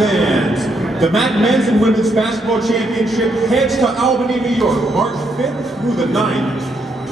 fans, the MAAC Men's and Women's Basketball Championship heads to Albany, New York, March 5th through the 9th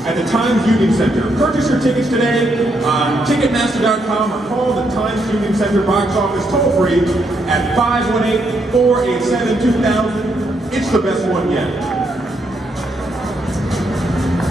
at the Times Union Center. Purchase your tickets today on Ticketmaster.com or call the Times Union Center box office toll-free at 518-487-2000. It's the best one yet.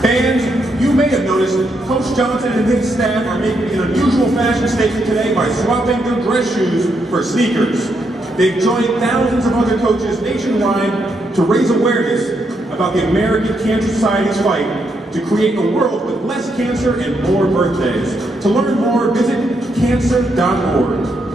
Fans, you may have noticed Coach Johnson and his staff are making an unusual fashion statement today by swapping their dress shoes for sneakers. They've joined thousands of other coaches nationwide to raise awareness about the American Cancer Society's fight to create a world with less cancer and more birthdays. To learn more, visit cancer.org.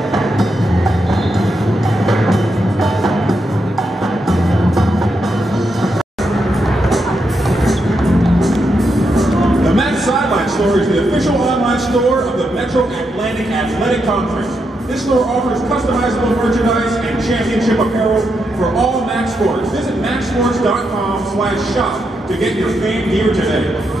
of the Metro Atlantic Athletic Conference. This store offers customizable merchandise and championship apparel for all Max sports. Visit maacsports.com slash shop to get your fan gear today.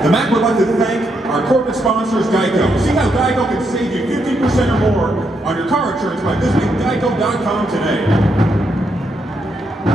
The MAAC would like to thank our corporate sponsors, Geico. See how Geico can save you 50% or more on your car insurance by visiting geico.com today.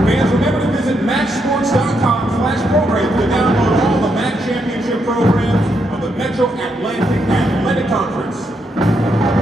Fans, remember to visit maacsports.com slash programs to download all the MAAC championship programs of the Metro Atlantic Athletic Conference.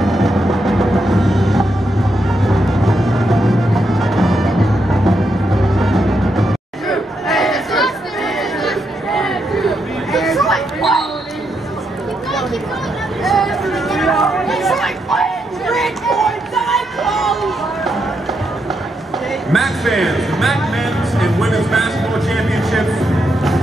MAAC fans, MAAC Men's and Women's Basketball Championships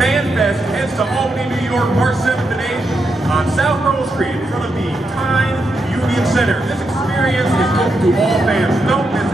Fan Fest heads to Albany, New York, March 7th and 8th on South Pearl Street in front of the Time Union Center. This experience is open to all fans. Don't miss